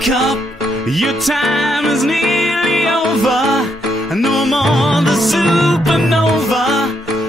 Wake up, your time is nearly over. No more the supernova,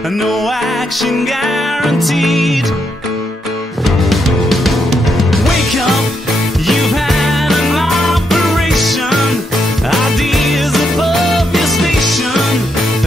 no action guaranteed. Wake up, you've had an operation. Ideas above your station,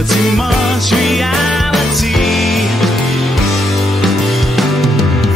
too much reality.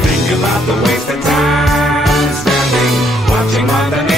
Think about the waste of time spending watching Mother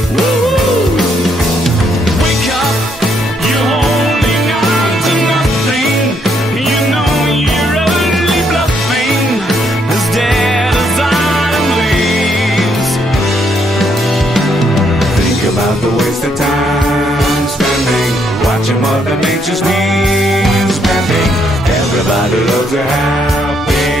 about the waste of time spending watching Mother Nature's being spending. Everybody loves a happy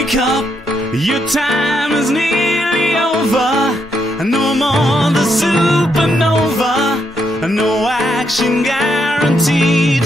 Wake up, your time is nearly over. No more the supernova, no action guaranteed.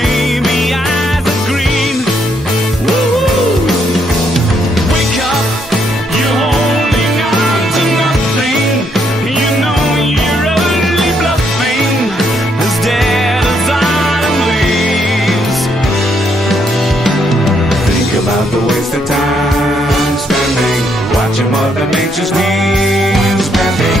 Think the waste of time spending watching Mother Nature's being spending.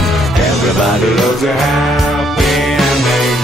Everybody loves a happy ending.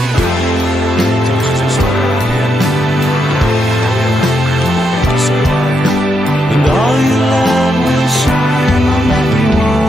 And all your love will shine on everyone.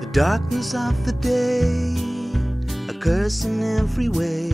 The darkness of the day, curse every way.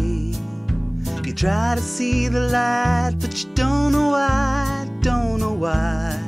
You try to see the light, but you don't know why, don't know why.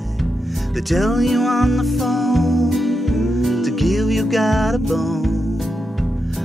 They tell you on the phone to give you God a bone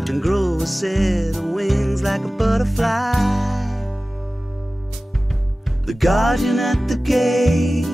and grow a set of wings like a butterfly. The guardian at the gate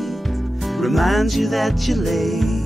reminds you that you're late.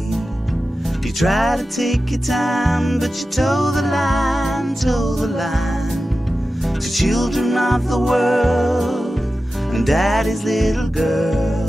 You try to take your time, but you toe the line, toe the line. To children of the world and daddy's little girl.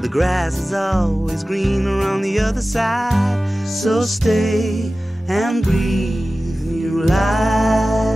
The grass is always greener on the other side, so stay and breathe new life.